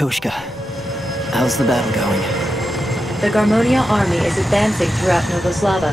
Koshka. How's the battle going? The Garmonia army is advancing throughout Novoslava.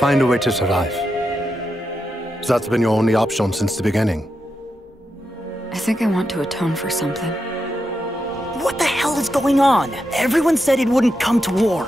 Find a way to survive. That's been your only option since the beginning. I think I want to atone for something. What the hell is going on? Everyone said it wouldn't come to war.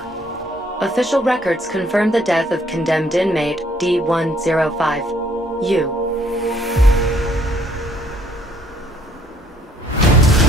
Official records confirm the death of condemned inmate D-105. You.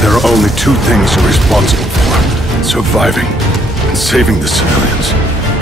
There are only two things you're responsible for. Surviving and saving the civilians.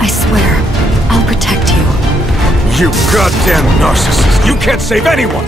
I swear, I'll protect you. You goddamn narcissist! You can't save anyone!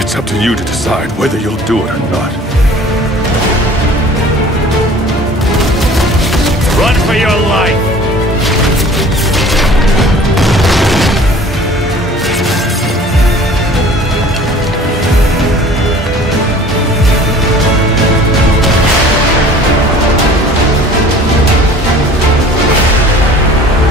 It's up to you to decide whether you'll do it or not. Run for your life!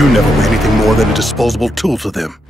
You never were anything more than a disposable tool to them.